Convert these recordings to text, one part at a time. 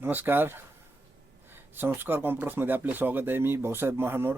नमस्कार. संस्कार कॉम्प्युटर्समध्ये आपले स्वागत आहे. मी भाऊसाहेब महानोर.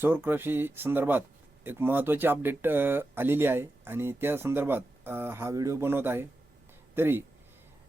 सौर कृषी संदर्भात एक महत्त्वाची अपडेट आलेली आहे आणि त्या संदर्भात हा व्हिडिओ बनवत आहे. तरी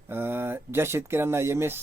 ज्या शेतकऱ्यांना एम एस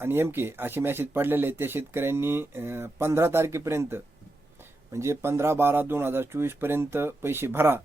आणि एम के असे मॅसेज पडलेले आहेत त्या शेतकऱ्यांनी पंधरा तारखेपर्यंत म्हणजे पंधरा बारा दोन हजार चोवीसपर्यंत पैसे भरा.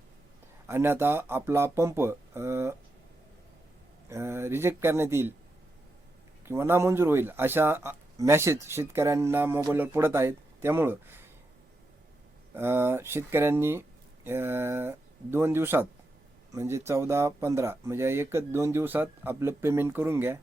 अन्यथा आपला पंप रिजेक्ट करण्यात येईल. किंवा नामंजूर होईल अशा मॅसेज शेतकऱ्यांना मोबाईलवर पडत आहेत. त्यामुळं शेतकऱ्यांनी दोन दिवसात म्हणजे चौदा पंधरा म्हणजे एकच दोन दिवसात आपलं पेमेंट करून घ्या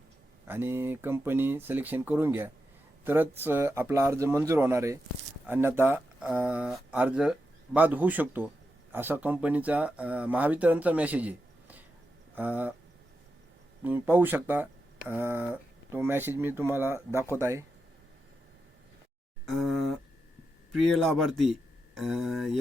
आणि कंपनी सिलेक्शन करून घ्या. तरच आपला अर्ज मंजूर होणार आहे. अन्यथा अर्ज बाद होऊ शकतो. असा कंपनीचा महावितरणचा मेसेज आहे. तुम्ही पाहू शकता तो मॅसेज मी तुम्हाला दाखवत आहे. प्रिय लाभार्थी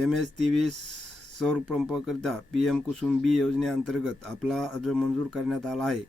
एम एस तेवीस सौरपंपाकरिता पी एम कुसुम बी योजनेअंतर्गत आपला अर्ज मंजूर करण्यात आला आहे.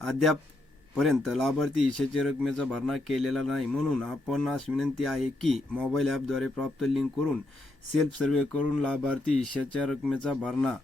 अद्यापपर्यंत लाभार्थी हिशाच्या रकमेचा भरणा केलेला नाही म्हणून आपणास विनंती आहे की मोबाईल ॲपद्वारे प्राप्त लिंक करून सेल्फ सर्वे करून लाभार्थी हिशाच्या रकमेचा भरणा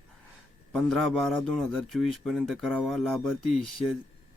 पंधरा बारा दोन हजार चोवीसपर्यंत करावा. लाभार्थी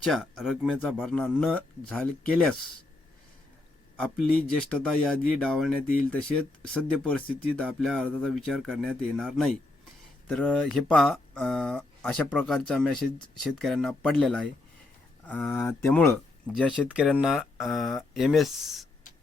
च्या रकमेचा भरणा न झाले केल्यास आपली ज्येष्ठता यादी डावलण्यात येईल तसेच सद्य परिस्थितीत आपल्या अर्जाचा विचार करण्यात येणार नाही. तर हे पहा अशा प्रकारचा मेसेज शेतकऱ्यांना पडलेला आहे. त्यामुळं ज्या शेतकऱ्यांना एम एस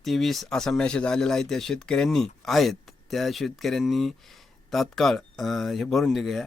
तेवीस असा मेसेज आलेला आहे त्या शेतकऱ्यांनी आहेत त्या शेतकऱ्यांनी तात्काळ हे भरून दे घ्या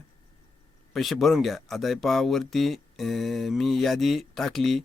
पैसे भरून घ्या. आता हे पहावरती मी यादी टाकली.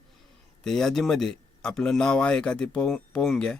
त्या यादीमध्ये आपलं नाव आहे का ते पाहू पाहून घ्या.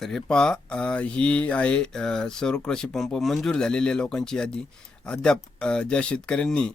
तर हे पहा ही आहे सौर कृषी पंप मंजूर झालेल्या लोकांची यादी. अद्याप ज्या शेतकऱ्यांनी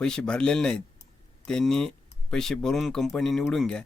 पैसे भरलेले नाहीत त्यांनी पैसे भरून कंपनी निवडून घ्या.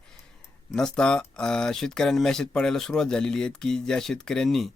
नसता शेतकऱ्यांना मॅसेज पडायला सुरुवात झालेली आहेत की ज्या शेतकऱ्यांनी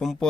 पंप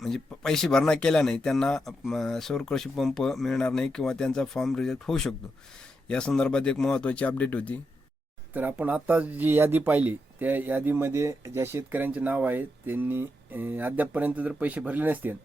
म्हणजे पैसे भरणा केला नाही त्यांना सौर कृषी पंप मिळणार नाही किंवा त्यांचा फॉर्म रिजेक्ट होऊ शकतो. या संदर्भात एक महत्त्वाची अपडेट होती. तर आपण आता जी यादी पाहिली त्या यादीमध्ये ज्या शेतकऱ्यांचे नाव आहे त्यांनी अद्यापपर्यंत जर पैसे भरले नसतील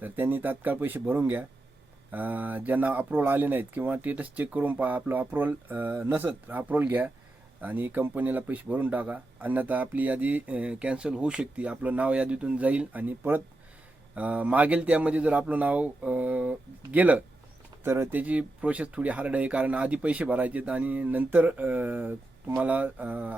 तर त्यांनी तात्काळ पैसे भरून घ्या. ज्यांना अप्रूवल आले नाहीत किंवा स्टेटस चेक करून पहा आपलं अप्रूव्हल नसत अप्रूव्हल घ्या आणि कंपनीला पैसे भरून टाका. अन्यथा आपली यादी कॅन्सल होऊ शकते आपलं नाव यादीतून जाईल आणि परत मागेल त्यामध्ये जर आपलं नाव गेलं तर त्याची प्रोसेस थोडी हार्ड आहे कारण आधी पैसे भरायचे आणि नंतर तुम्हाला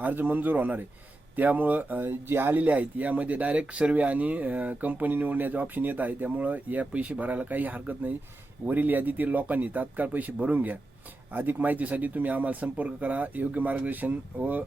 अर्ज मंजूर होणार आहे. त्यामुळं जे आलेले आहेत यामध्ये डायरेक्ट सर्वे आणि कंपनी निवडण्याचं ऑप्शन येत आहे त्यामुळं या पैसे भरायला काही हरकत नाही. वरील यादीतील लोकांनी तात्काळ पैसे भरून घ्या. अधिक माहितीसाठी तुम्ही आम्हाला संपर्क करा. योग्य मार्गदर्शन व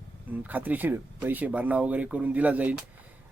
खात्रीशीर पैसे भरणा वगैरे करून दिला जाईल.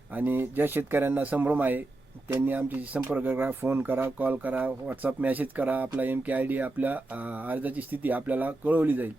आणि ज्या शेतकऱ्यांना संभ्रम आहे त्यांनी आमच्याशी संपर्क करा. फोन करा कॉल करा. व्हॉट्सअप मेसेज करा. आपला एम के आय डी आपल्या अर्जाची स्थिती आपल्याला कळवली जाईल.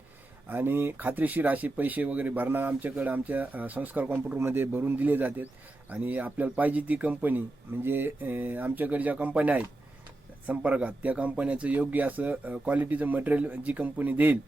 आणि खात्रीशीर असे पैसे वगैरे भरणा आमच्याकडे आमच्या संस्कार कॉम्प्युटरमध्ये भरून दिले जातात. आणि आपल्याला पाहिजे ती कंपनी म्हणजे आमच्याकडे ज्या कंपन्या आहेत संपर्कात त्या कंपन्याचं योग्य असं क्वालिटीचं मटेरियल जी कंपनी देईल.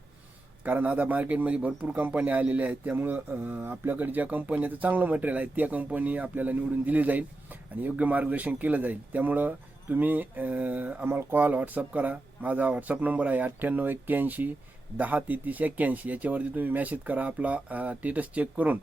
कारण आता मार्केटमध्ये भरपूर कंपन्या आलेल्या आहेत त्यामुळं आपल्याकडे ज्या कंपन्याचं चांगलं मटेरियल आहे त्या कंपनी आपल्याला निवडून दिली जाईल आणि योग्य मार्गदर्शन केलं जाईल. त्यामुळं तुम्ही आम्हाला कॉल व्हॉट्सअप करा. माझा व्हॉट्सअप नंबर आहे अठ्ठ्याण्णव एक्क्याऐंशी दहा तेहतीस एक्क्याऐंशी याच्यावरती तुम्ही मॅसेज करा आपला स्टेटस चेक करून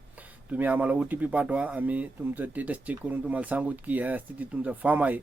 तुम्ही आम्हाला ओ टी पी पाठवा. आम्ही तुमचं स्टेटस चेक करून तुम्हाला सांगू की ह्या स्थितीत तुमचा फॉर्म आहे.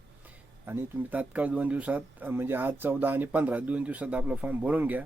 आणि तुम्ही तात्काळ दोन दिवसात म्हणजे आज चौदा आणि पंधरा दोन दिवसात आपला फॉर्म भरून घ्या.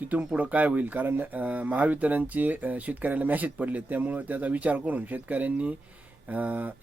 तिथून पुढं काय होईल? कारण महावितरणचे शेतकऱ्याला मेसेज पडले त्यामुळं त्याचा विचार करून शेतकऱ्यांनी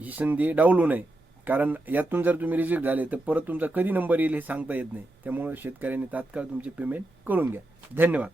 ही संधी डावलू नये. कारण यातून जर तुम्ही रिजेक्ट झाले तर परत तुमचा कधी नंबर येईल हे सांगता येत नाही. त्यामुळं शेतकऱ्यांनी तात्काळ तुमचे पेमेंट करून घ्या. धन्यवाद.